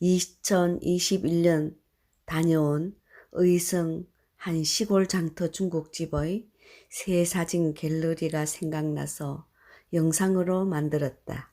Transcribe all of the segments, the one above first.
2021년 다녀온 의성 한 시골 장터 중국집의 새 사진 갤러리가 생각나서 영상으로 만들었다.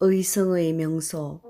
의성의 명소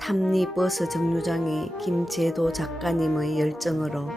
탐리 버스 정류장의 김재도 작가님의 열정으로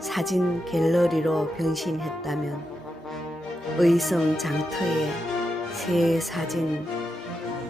사진 갤러리로 변신했다면 의성 장터의 새 사진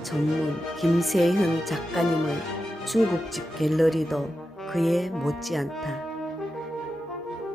전문 김세현 작가님의 중국집 갤러리도 그에 못지않다.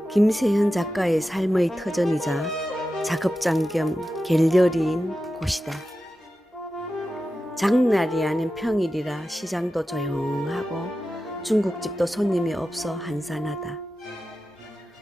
김세현 작가의 삶의 터전이자 작업장 겸 갤러리인 곳이다. 장날이 아닌 평일이라 시장도 조용하고 중국집도 손님이 없어 한산하다.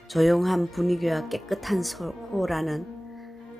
조용한 분위기와 깨끗한 소- 호라는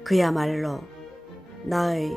그야말로 나의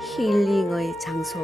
힐링의 장소,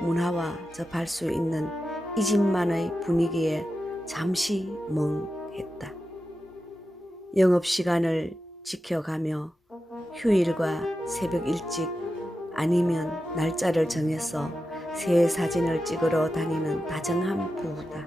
문화와 접할 수 있는 이 집만의 분위기에 잠시 멍했다. 영업시간을 지켜가며 휴일과 새벽 일찍 아니면 날짜를 정해서 새 사진을 찍으러 다니는 다정한 부부다.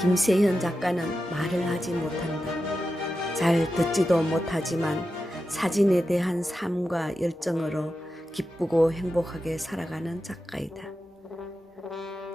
김세현 작가는 말을 하지 못한다. 잘 듣지도 못하지만 사진에 대한 삶과 열정으로 기쁘고 행복하게 살아가는 작가이다.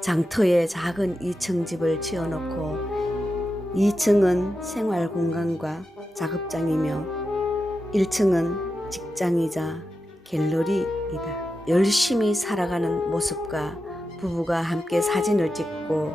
장터에 작은 2층 집을 지어놓고 2층은 생활 공간과 작업장이며 1층은 직장이자 갤러리이다. 열심히 살아가는 모습과 부부가 함께 사진을 찍고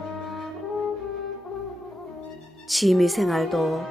취미 생활도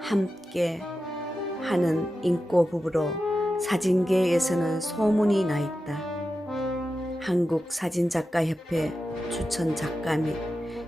함께 하는 인꼬 부부로 사진계에서는 소문이 나 있다. 한국 사진작가협회 추천 작가 및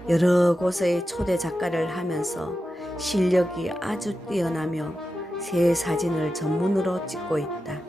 여러 곳의 초대 작가를 하면서 실력이 아주 뛰어나며 새 사진을 전문으로 찍고 있다.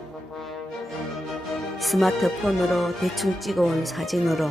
스마트폰으로 대충 찍어온 사진으로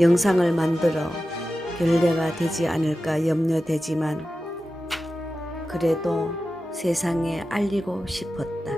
영상을 만들어 결례가 되지 않을까 염려되지만 그래도 세상에 알리고 싶었다.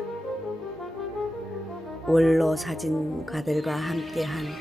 원로 사진가들과 함께한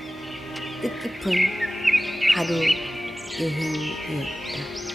뜻깊은 하루 여행이었다.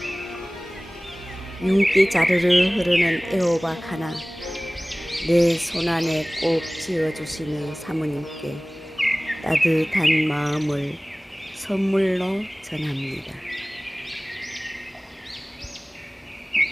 윤기 자르르 흐르는 애호박 하나 내 손안에 꼭 쥐어주시는 사모님께 따뜻한 마음을 선물로 전합니다.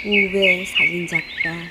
후배 사진작가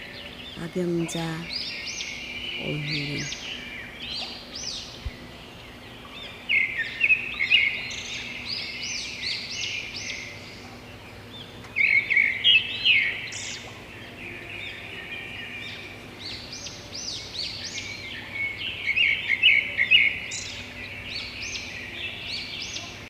아병자 오희님